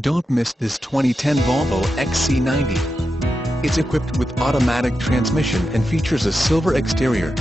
Don't miss this 2010 Volvo XC90. It's equipped with automatic transmission and features a silver exterior.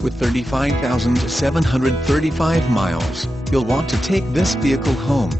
With 35,735 miles, you'll want to take this vehicle home.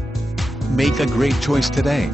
Make a great choice today.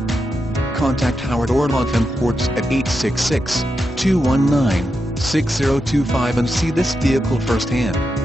Contact Howard Orloff Imports at 866-219-6025 and see this vehicle firsthand.